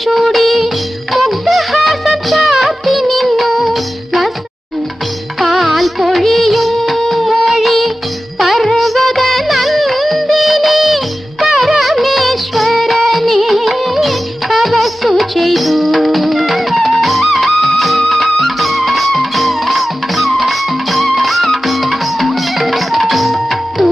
छोड़ी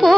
போ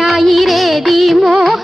आई रे दी मोह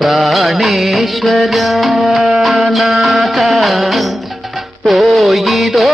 പ്രാണേശ്വരനാഥ പോയിതോ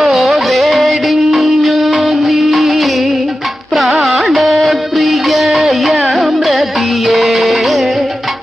വേടിഞ്ഞു നീ. പ്രാണപ്രിയ മൃതിയേ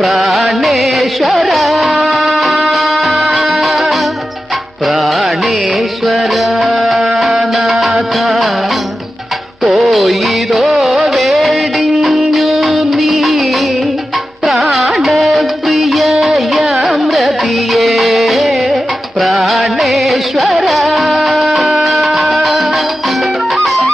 പ്രാണേശ്വര. പ്രാണേശ്വര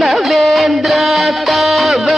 నవేంద్ర తవ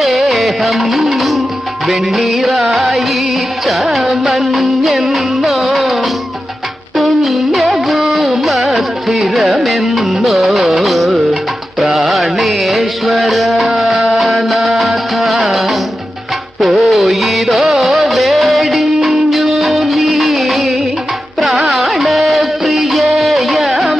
దేహం వెన్నీరా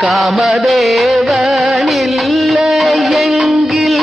காமதேவனில்லை எங்கில்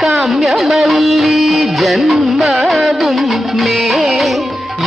காமியமல்லி ஜன்மவும் மே.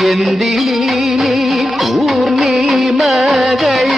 எந்தினி பூர்ணிமகள்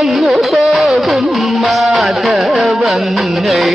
எங்கு போகும் மாதவங்கள்?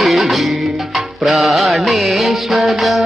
பிராணேஸ்வரா.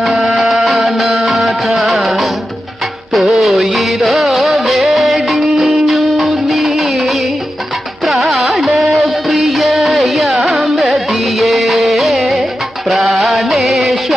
श्व